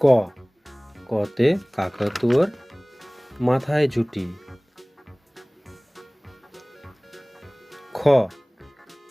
ক। কতে কাকাতুয়ার মাথায় ঝুটি। খ।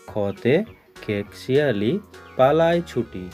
খতে খেকশিয়ালি পালায় ছুটি।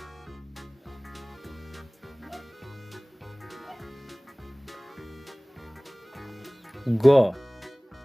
গ।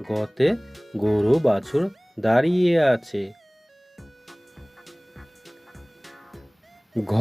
গতে গরু বাছুর দাঁড়িয়ে আছে। ঘ।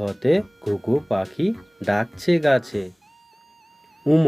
ঘতে ঘুঘু পাখি ডাকছে গাছে। উম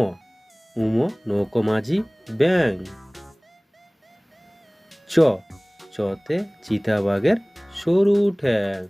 উম নৌকোমাঝি ব্যাং। চ, চতে চিতাবাঘের সরু ঠ্যাং।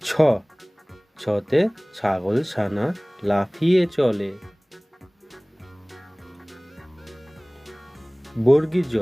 ছ, ছতে ছাগল ছানা লাফিয়ে চলে। বর্গিজ,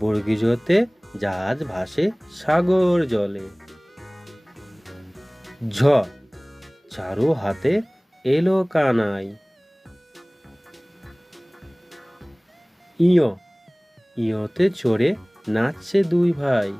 বর্গিজতে জাহাজ ভাসে সাগর জলে। ঝ, চারু হাতে এলো কানাই। ইয়, ইয়তে চড়ে নাচছে দুই ভাই।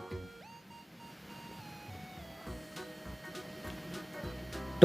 ট,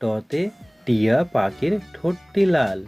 টতে টিয়া পাখির ঠোঁটটি লাল।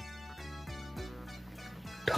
ঠ,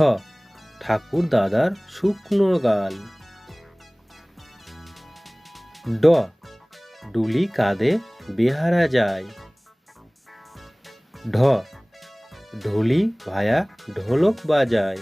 ঠাকুর দাদার শুকনো গাল। ড। ডুলি কাঁধে বেহারা যায়। ঢ। ঢুলি ভায়া ঢোলক বাজায়।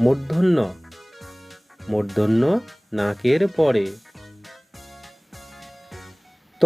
মূর্ধন্য মূর্ধন্য নাকের পরে। ত।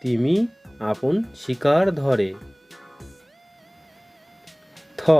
তিমি আপন শিকার ধরে। থ।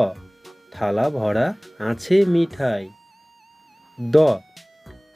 থালা ভরা আছে মিঠাই। দ।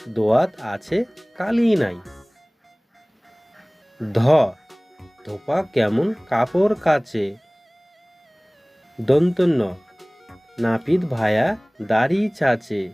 দোয়াত আছে কালি নাই। ধ, ধোপা কেমন কাপড় কাচে। দন্তন্য, নাপিত ভায়া দাড়ি চাচে।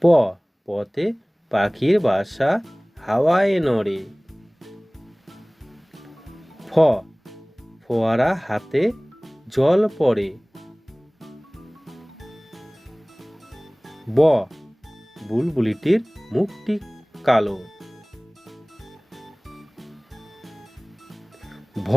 প, পথে পাখির বাসা হাওয়ায় নড়ে। ফ, ফোয়ারা হাতে জল পড়ে। ব বুলবুলিটির মুখটি কালো। ভ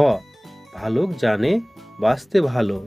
ভালুক জানে বাঁচতে ভালো।